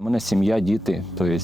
У мене сім'я, діти. Тобто,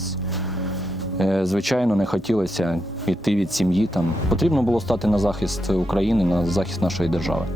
е, звичайно, не хотілося йти від сім'ї. Там. Потрібно було стати на захист України, на захист нашої держави.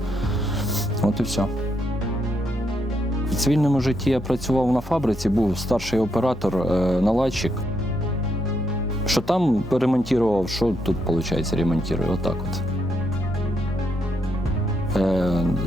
От і все. В цивільному житті я працював на фабриці, був старший оператор, е, наладчик. Що там ремонтував, що тут, виходить, ремонтую. Отак от.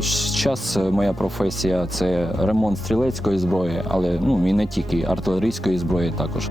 Зараз моя професія це ремонт стрілецької зброї, але ну, і не тільки артилерійської зброї також.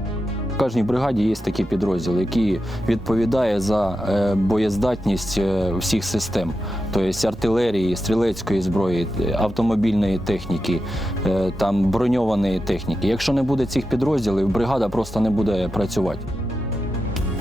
В кожній бригаді є такий підрозділ, який відповідає за е, боєздатність е, всіх систем, тобто артилерії, стрілецької зброї, е, автомобільної техніки, е, там броньованої техніки. Якщо не буде цих підрозділів, бригада просто не буде працювати.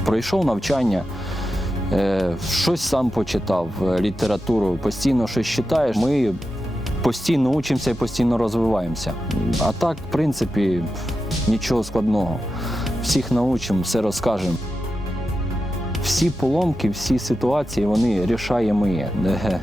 Пройшов навчання, е, щось сам почитав, е, літературу, постійно щось читаєш. Ми постійно учимося і постійно розвиваємося. А так, в принципі, нічого складного. Всіх научимо, все розкажемо. Всі поломки, всі ситуації, вони рішаємо ми. Не,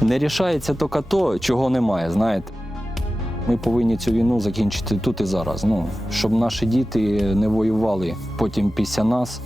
не рішається тільки то, чого немає, знаєте. Ми повинні цю війну закінчити тут і зараз. Ну, щоб наші діти не воювали потім після нас.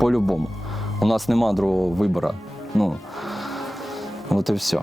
По-любому. У нас нема другого вибору. Ну, от і все.